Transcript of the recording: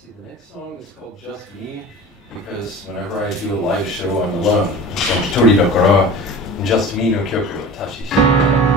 see, the next song is called Just Me because whenever I do a live show, I'm alone. So 一人だから、Just Me の曲を足しして。